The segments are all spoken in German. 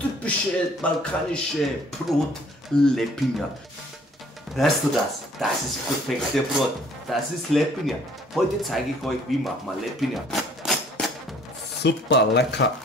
typische balkanische Brot Lepinja. Hörst du das? Das ist perfekte Brot. Das ist Lepinja. Heute zeige ich euch, wie macht man Lepinja. Super lecker.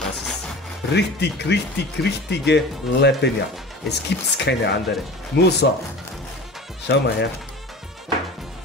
Das ist richtig, richtig, richtige Lepinja. Es gibt keine andere. Nur so. Schau mal her.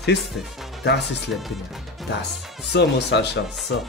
Siehst du? Das ist Lepinja. Das. So muss schon. So.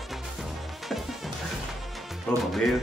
Roma Mehl.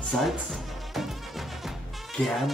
Salz. Gern.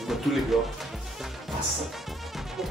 Und natürlich auch Wasser.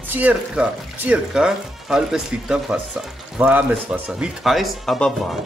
Circa, circa halbes Liter Wasser. Warmes Wasser. Nicht heiß, aber warm.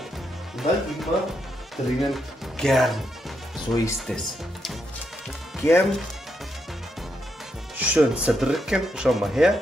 Und dann immer drinnen gern. So ist es. Gern schön zerdrücken. Schau mal her.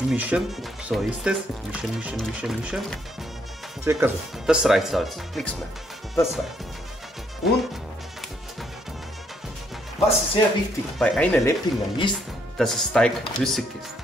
Mischen. So ist es. Mischen, mischen, mischen, mischen. Circa so. Das reicht Salz. Nichts mehr. Das reicht. Und was sehr wichtig bei einer Leppinger ist, dass das Teig flüssig ist.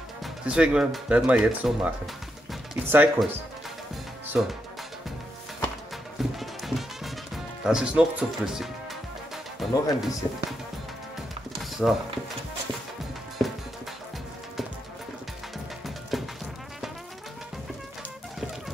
Deswegen werden wir jetzt so machen. Ich zeige euch. So. Das ist noch zu flüssig. Dann noch ein bisschen. So.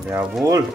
Jawohl.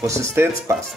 Konsistenz passt.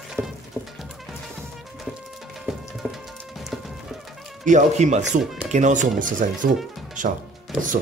Ja, okay, mal so. Genau so muss es sein. So, schau. So.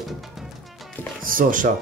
So, schau.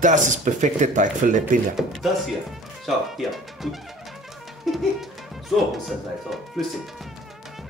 Das ist perfekte Teig für Lepina. Das hier. Schau, hier. so muss es sein. So, flüssig.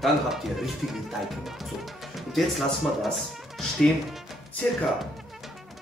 Dann habt ihr richtigen Teig gemacht. So. Und jetzt lassen wir das stehen. Circa,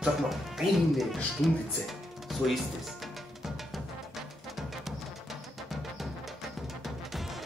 sag mal, eine Stunde. So ist es.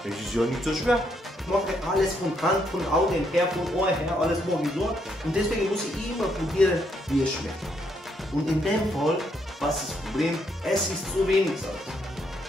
Das ist ja nicht so schwer. Ich mache alles von Hand, von Augen her, von Ohr her, alles mache ich so. Und deswegen muss ich immer probieren, wie es schmeckt. Und in dem Fall, was ist das Problem? Es ist zu wenig Salz.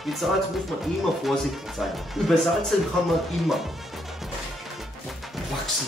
Mit Salz muss man immer vorsichtig sein. Übersalzen kann man immer wachsen.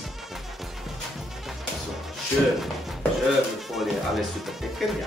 So, schön, schön mit Folie alles überdecken, ja.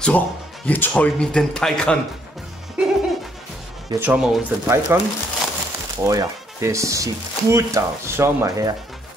So, jetzt schaue ich mir den Teig an. Jetzt schauen wir uns den Teig an. Oh ja, das sieht gut aus. Schau mal her.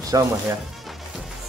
Schau mal her.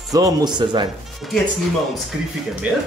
So muss es sein. Und jetzt nehmen wir uns griffige Mehl.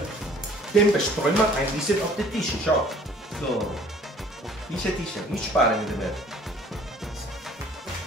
Den bestreuen wir ein bisschen auf die Tische. Schau. So. Tische, Tische. Nicht sparen mit dem Mehl.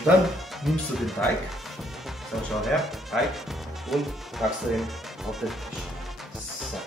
Dann nimmst du den Teig. So, schau her. Teig. Und packst du ihn auf den Tisch. So.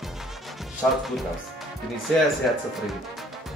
Schaut gut aus. Bin ich sehr, sehr zufrieden.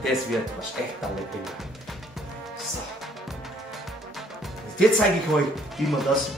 Das wird was echt alle Bilder. Jetzt zeige ich euch, wie man das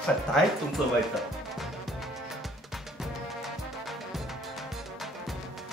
verteilt und so weiter.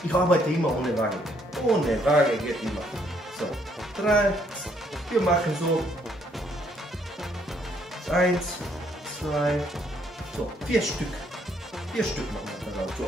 Ich arbeite immer ohne Waage. Ohne Waage geht immer. So, drei. Wir machen so. Eins, zwei, so, vier Stück. Vier Stück machen wir daraus. So.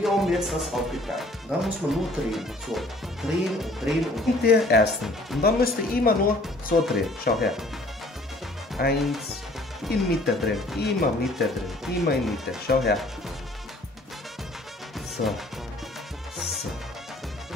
Wir haben jetzt das aufgeteilt. Dann muss man nur drehen. So, drehen und drehen und in der ersten. Und dann müsst ihr immer nur so drehen. Schau her. Eins, in Mitte drehen. Immer Mitte drehen. Immer in Mitte. Schau her. So. So.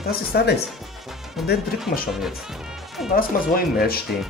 Das ist alles. Und den drücken wir schon jetzt. Und lassen wir so im Mehl stehen.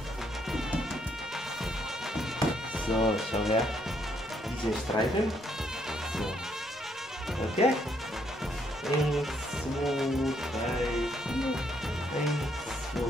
So, schau her. Diese Streifen. So. Okay. 1, 2, 3, 4. 1, 2,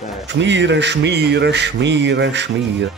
3. Schmieren, schmieren, schmieren, schmieren.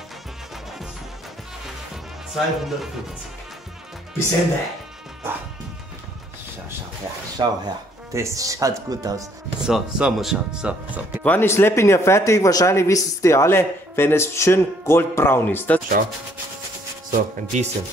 250. Bis Ende. Ah. Schau, schau her, schau her. Das schaut gut aus. So, so muss schauen. So, so. Wann ist Leppin ja fertig? Wahrscheinlich wissen es die alle, wenn es schön goldbraun ist. Das, schau. So, ein bisschen.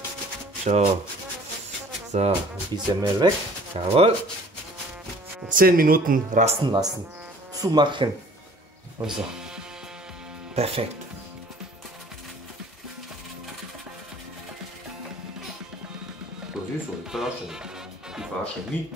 Schau. So, ein bisschen mehr weg. Jawohl. 10 Minuten rasten lassen. Zumachen. Und so. Perfekt. Das ist so, verarsche nicht. Ich verarsche nie.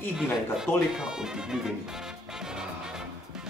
Ich bin ein Katholiker und ich lüge nicht.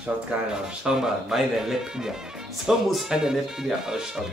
Schaut geil aus. Schau mal, meine Lepnia. So muss eine Lepnia ausschauen.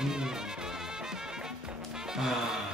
Mm. Ah.